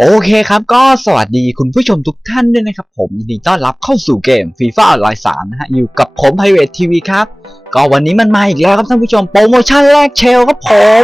โอเคครับก็สวัสดีคุณผู้ชมทุกท่านด้วยนะครับ ผมยินดีต้อนรับเข้าสู่เกม FIFA ออนไลน์3นะฮะอยู่กับผม Private TV ครับ ก็วันนี้มันมาอีกแล้วครับท่านผู้ชมโปรโมชั่นแรกเชลครับผม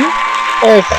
โอ้โห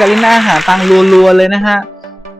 กาลิน่าหาตังรัวๆเลยนะฮะ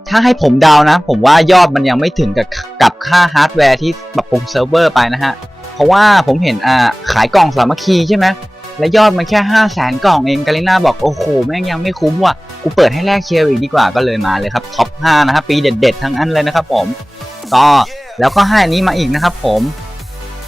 ถ้าให้ผมเดาวนะ ผมว่ายอดมันยังไม่ถึงกับกับค่าฮาร์ดแวร์ที่ปรับปรุงเซิร์ฟเวอร์ไปนะฮะ เพราะว่าผมเห็นอ่าขายกล่องสามัคคีใช่ไหม และยอดมันแค่5 0 0แสนกล่องเองกาลิน่าบอกโอ้โหแม่งยังไม่คุ้มว่ะกูเปิดให้แลกเชลอีกดีกว่าก็เลยมาเลยครับท็อป5นะครับปีเด็ดๆทั้งนั้นเลยนะครับผมก็แล้วก็ให้อันนี้มาอีกนะครับผม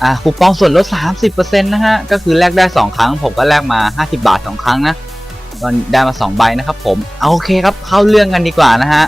อ่าคูปองส่วนลด 30%นะฮะก็คือแลกได้ 2 ครั้ง ผมก็แลกมา 50 บาท 2 ครั้งนะก็ได้มา 2 ใบนะครับผมเอาโอเคครับเข้าเรื่องกันดีกว่านะฮะ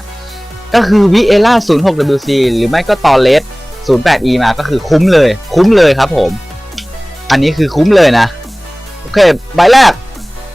ก็คือวิเอล่า 06WC หรือไม่ก็ตอเลส 08E มาก็คือคุ้มเลย คุ้มเลยครับผม อันนี้คือคุ้มเลยนะ โอเค ใบแรก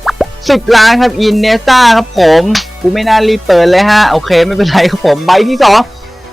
10ล้านครับอินเนซ่าครับผมกูไม่น่ารีบเปิดเลยฮะ โอเคไม่เป็นไรครับผมใบที่สอง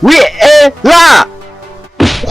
วิเอล่า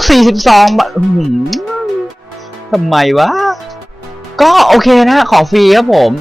42บาทอื้อหือทำไมวะ ก็โอเคนะของฟรีครับผม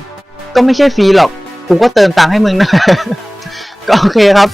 ก็ไม่ใช่ฟรีหรอก กูก็เติมตังค์ให้มึงนะ ก็โอเคครับ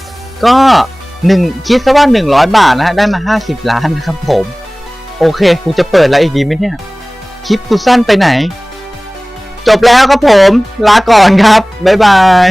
ก็หนึ่งคิดซะว่า100บาทนะฮะได้มา50ล้านนะครับผม โอเค กูจะเปิดอะไรอีกดีไหมเนี่ย คลิปกูสั้นไปไหน จบแล้วครับผมลาก่อนครับบ๊ายบาย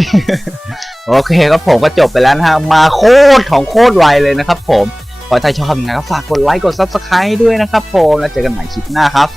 โอเคครับผมก็จบไปแล้วนะฮะมาโคตรของโคตรไวเลยนะครับผมขอถ้าชอบนะครับฝากกดไลค์กด Subscribe ด้วยนะครับผมแล้วเจอกันใหม่คลิปหน้าครับ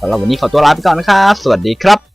สำหรับวันนี้ขอตัวลาไปก่อนนะครับ สวัสดีครับ